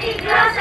Gracias.